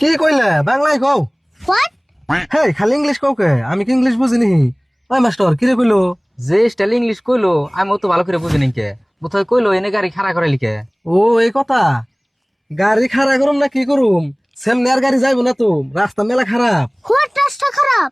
কি কইলে? বাংলায় কও। What? হে খালি ইংলিশ কও কে আমি কি ইংলিশ বুঝিনি? ওই মাস্টার কি রে কইলো? যে স্টাইল ইংলিশ কইলো আমি অত ভালো করে বুঝি নিকে বোধহয় কইলো এনে গাড়ি খাড়া করে লিখে। ও এই কথা? গাড়ি খাড়া করুম না কি করুম? সামনে আর গাড়ি যাইবো না তো। রাস্তা মেলা খারাপ। What রাস্তা খারাপ?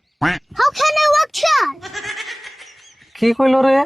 How can I walk here? কি কইলো রে?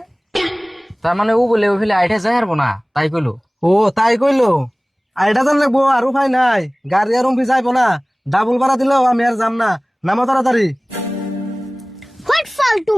তার মানে ও বলে ওইফেলে আইঠে যাই হারবো না তাই কইলো? ও তাই কইলো। আইটা জান লাগবো আর উপায় নাই। গাড়ি আর উম্পি যাইবো না। ডাবল ভাড়া দিলেও আমি আর যাম না। নামো তাড়াতাড়ি। ফালতু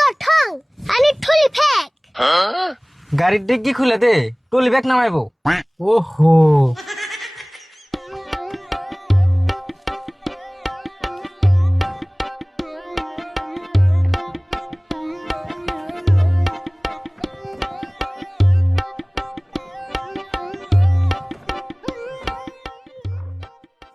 carton. I need trolley pack. গাড়ির ডিগ্গি খুলে দে টলি ব্যাগ নামাইবো। ওহো।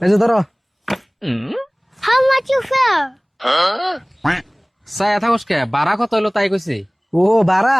এই যে ধরো How much you fare? চাই থাকস কে বারা কত হলো তাই কইছে ও বারা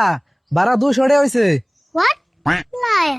বারা দুশো টাকা হইছে What? Liar.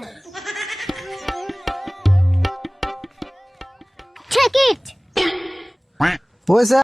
Check it. হয়েছে